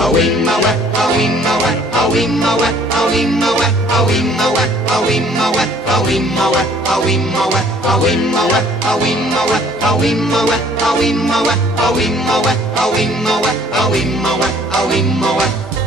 Away, my way, away, my way.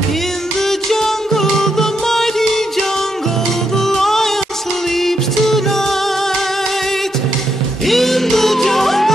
In the jungle, the mighty jungle, the lion sleeps tonight. In the jungle,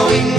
away.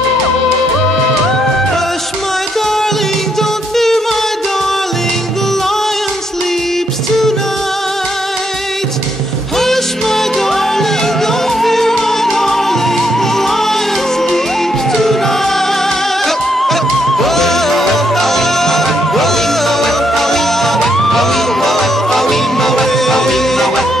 我